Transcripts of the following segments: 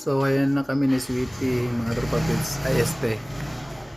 So ayan na kami ni Sweetie mga kapatids IST.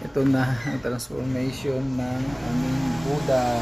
Ito na ang transformation ng aming Buddha.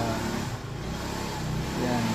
Yan.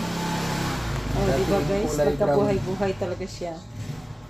Oh, Dati di ba guys? Magkabuhay-buhay talaga siya.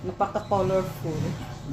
Napaka-colorful.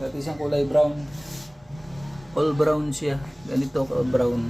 Dati siyang kulay brown. All brown siya. Ganito ka brown.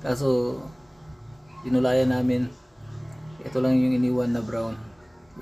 Kaso pinulayan namin. Ito lang yung iniwan na brown.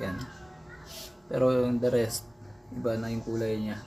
Yan. Pero yung the rest, iba na yung kulay niya.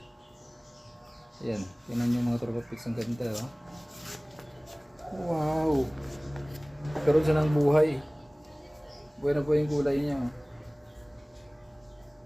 Ayan. Tingnan nyo mga tropa pics. Ang ganda oh. Wow! Karoon siya ng buhay. Buhay na po yung kulay niya. oh.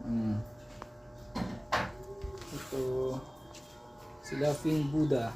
Mm. Ito, si Laughing Buddha.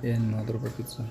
Yan mga tropa pizza.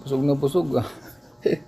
Busog na busog ah.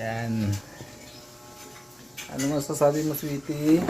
Yan. Ano masasabi mo, sweetie?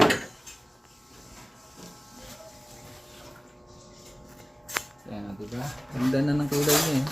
Yan, di ba? Ganda na ng kulay niya eh.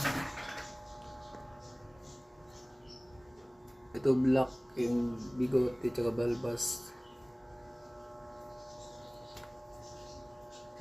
Ito black yung bigote tsaka balbas.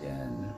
Yan.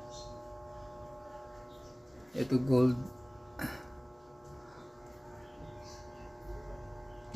Ito gold.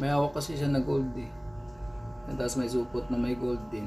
May hawak kasi siya na gold eh. Tapos may supot na may gold din.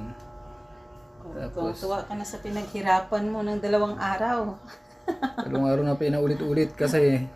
Tapos- Tuwa ka na sa pinaghirapan mo ng dalawang araw. Dalawang araw na pinaulit-ulit kasi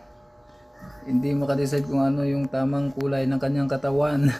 hindi makadecide kung ano yung tamang kulay ng kanyang katawan.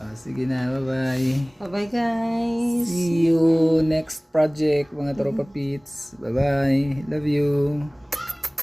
Ah, sige na, bye-bye. Bye-bye guys! See you next project mga tropa pits. Bye-bye. Love you.